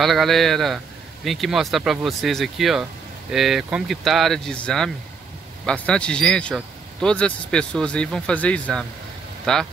Fala galera, vim aqui mostrar para vocês aqui ó, é, como que tá a área de exame. Bastante gente, ó, todas essas pessoas aí vão fazer exame, tá?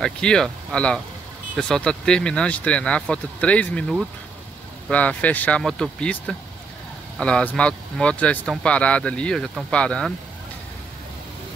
Aqui ó, olha lá, ó, o pessoal tá terminando de treinar, falta 3 minutos para fechar a motopista. Olha lá, as motos já estão paradas ali, ó, já estão parando.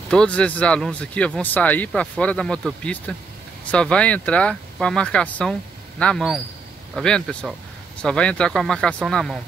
Todos esses alunos aqui ó, vão sair para fora da motopista, só vai entrar com a marcação na mão, Tá vendo, pessoal? Só vai entrar com a marcação na mão.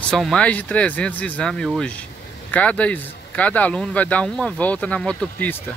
São mais de 300 exames hoje. Cada, cada aluno vai dar uma volta na motopista.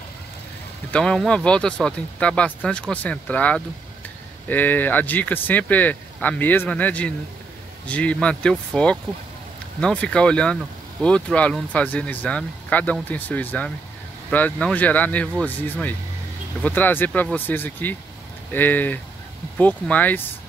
Então é uma volta só, tem que estar bastante concentrado. É, a dica sempre é a mesma, né? De, de manter o foco, não ficar olhando outro aluno fazendo exame. Cada um tem seu exame, para não gerar nervosismo aí. Eu vou trazer para vocês aqui é, um pouco mais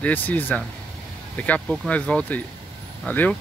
desse exame. Daqui a pouco nós volta aí. Valeu?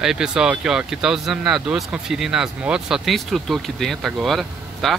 Aí pessoal, aqui ó, aqui tá os examinadores conferindo as motos, só tem instrutor aqui dentro agora, tá?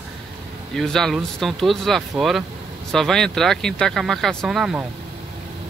E os alunos estão todos lá fora, só vai entrar quem tá com a marcação na mão,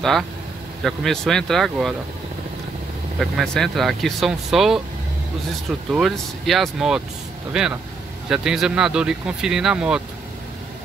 tá? Já começou a entrar agora, ó. Vai começar a entrar. Aqui são só os instrutores e as motos, tá vendo? Já tem examinador ali conferindo a moto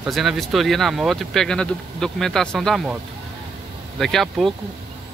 fazendo a vistoria na moto e pegando a do documentação da moto. Daqui a pouco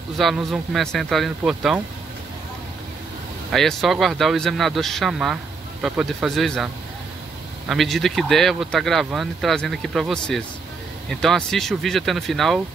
os alunos vão começar a entrar ali no portão. Aí é só aguardar o examinador chamar para poder fazer o exame. Na medida que der, eu vou estar tá gravando e trazendo aqui para vocês. Então assiste o vídeo até no final,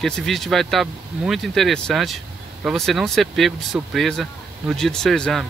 que esse vídeo vai estar tá muito interessante para você não ser pego de surpresa no dia do seu exame,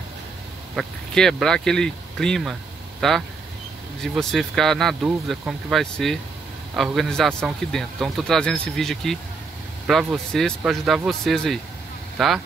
para quebrar aquele clima, tá? De você ficar na dúvida como que vai ser a organização aqui dentro. Então estou trazendo esse vídeo aqui para vocês, para ajudar vocês aí, tá?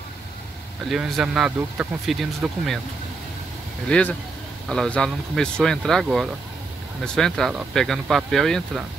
Ali é um examinador que está conferindo os documentos, beleza? Olha lá, os alunos começou a entrar agora, ó. começou a entrar, ó, pegando papel e entrando.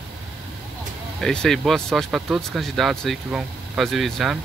É isso aí, boa sorte para todos os candidatos aí que vão fazer o exame.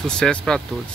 Sucesso para todos.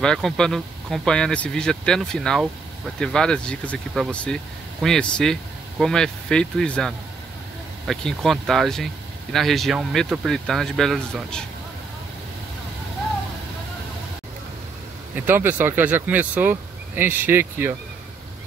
Vai acompanhando, acompanhando esse vídeo até no final, vai ter várias dicas aqui para você conhecer como é feito o exame aqui em Contagem e na região metropolitana de Belo Horizonte. Então pessoal, aqui ó, já começou a encher aqui, ó.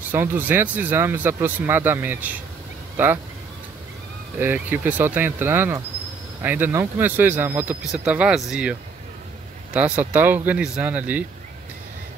São 200 exames aproximadamente, tá? É, que o pessoal tá entrando, ó. Ainda não começou o exame, a autopista tá vazia, ó. tá? Só tá organizando ali.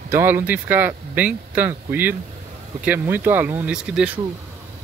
Então o aluno tem que ficar bem tranquilo, porque é muito aluno, isso que deixa o,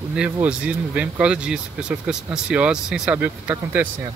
o nervosismo vem por causa disso. A pessoa fica ansiosa sem saber o que está acontecendo,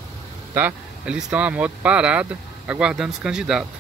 tá? Ali estão a moto parada, aguardando os candidatos,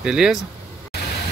beleza?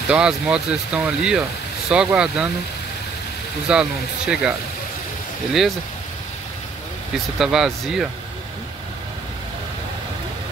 Então as motos estão ali, ó, só aguardando os alunos chegarem, beleza? A pista está vazia.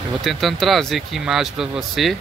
Eu vou tentando trazer aqui imagem para você.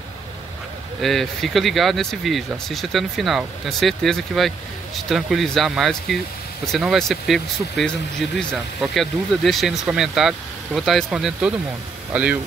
É, fica ligado nesse vídeo, assiste até no final. Tenho certeza que vai te tranquilizar mais que você não vai ser pego de surpresa no dia do exame. Qualquer dúvida, deixa aí nos comentários, eu vou estar respondendo todo mundo. Valeu!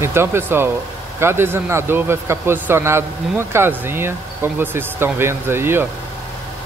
Então, pessoal, cada examinador vai ficar posicionado numa casinha, como vocês estão vendo aí, ó.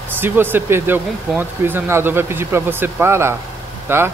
Se você perder algum ponto, o examinador vai pedir para você parar, tá?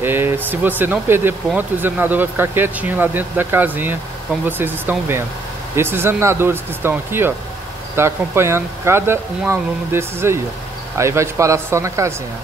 É, se você não perder ponto, o examinador vai ficar quietinho lá dentro da casinha, como vocês estão vendo. Esses examinadores que estão aqui, ó, tá acompanhando cada um aluno desses aí, ó. Aí vai te parar só na casinha.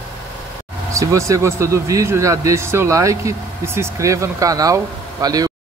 Se você gostou do vídeo, já deixe seu like e se inscreva no canal. Valeu!